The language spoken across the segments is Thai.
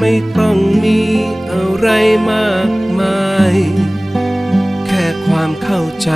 ไม่ต้องมีอะไรมากมาย แค่ความเข้าใจ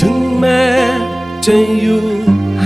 ถึงแม้จะอยู่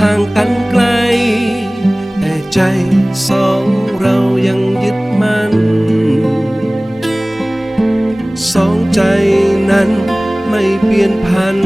ห่างกันไกล แต่ใจสองเรายังยึดมั่น สองใจนั้นไม่เปลี่ยนพัน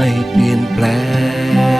ไม่เปลี่ยนแปลง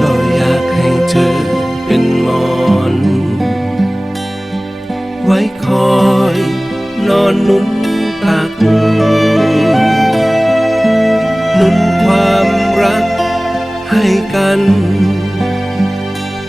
ก็อยากให้เธอเป็นมอน ไว้คอยนอนนุ่นตักหนุนความรักให้กัน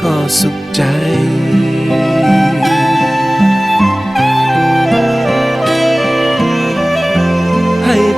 ก็สุขใจ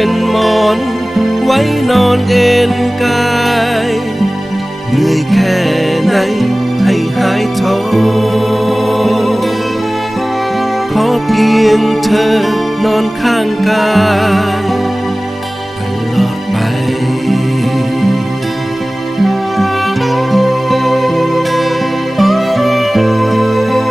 เป็นหมอน ไว้นอนเอนกายเหนื่อยแค่ไหนให้หายท้อขอเพียงเธอนอนข้างกาย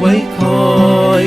ไว้คอย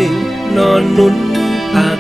นอนนุนตัก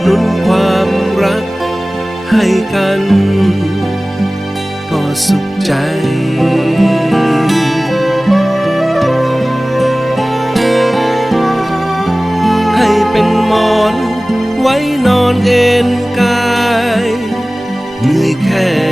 หนุนความรักให้กัน ก็สุขใจให้เป็นหมอนไว้นอนเอ็นกายเหนื่อยแค่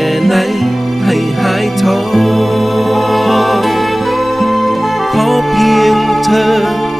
ธอ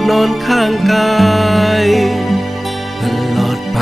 นอนข้างกายตลอดไป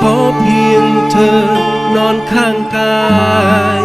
ขอเพียงเธอนอนข้างกาย